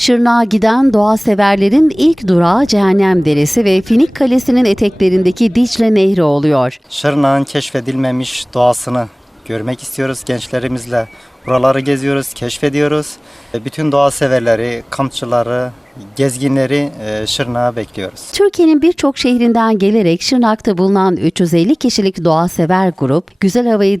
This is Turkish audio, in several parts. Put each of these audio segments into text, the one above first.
Şırnak'a giden doğa severlerin ilk durağı Cehennem Deresi ve Finik Kalesi'nin eteklerindeki Dicle Nehri oluyor. Şırnak'ın keşfedilmemiş doğasını görmek istiyoruz gençlerimizle. Buraları geziyoruz, keşfediyoruz. E, Bütün doğa severleri, kampçıları, gezginleri e, Şırnak'a bekliyoruz. Türkiye'nin birçok şehrinden gelerek Şırnak'ta bulunan 350 kişilik doğa sever grup, güzel havayı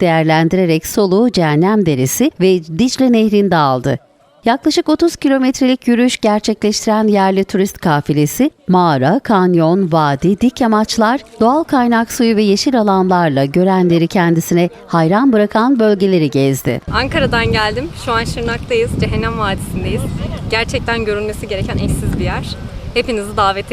değerlendirerek soluğu Cehennem Deresi ve Dicle Nehri'nde aldı. Yaklaşık 30 kilometrelik yürüyüş gerçekleştiren yerli turist kafilesi, mağara, kanyon, vadi, dik yamaçlar, doğal kaynak suyu ve yeşil alanlarla görenleri kendisine hayran bırakan bölgeleri gezdi. Ankara'dan geldim. Şu an Şırnak'tayız. Cehennem Vadisi'ndeyiz. Gerçekten görülmesi gereken eşsiz bir yer. Hepinizi davet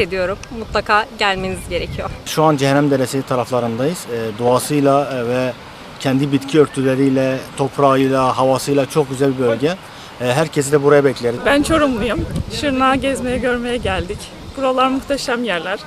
ediyorum. Mutlaka gelmeniz gerekiyor. Şu an Cehennem Deresi taraflarındayız. Ee, doğasıyla e, ve kendi bitki örtüleriyle, toprağıyla, havasıyla çok güzel bir bölge. Ee, herkesi de buraya bekleriz. Ben Çorumluyum. Şırnak'ı gezmeye, görmeye geldik. Buralar muhteşem yerler.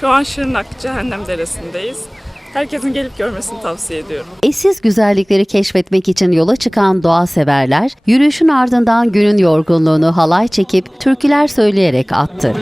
Şu an Şırnak Cehennem Deresi'ndeyiz. Herkesin gelip görmesini tavsiye ediyorum. Eşsiz güzellikleri keşfetmek için yola çıkan doğa severler, yürüyüşün ardından günün yorgunluğunu halay çekip türküler söyleyerek attı.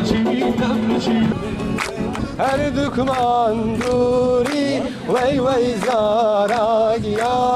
Her dükman duri vey vey zara giya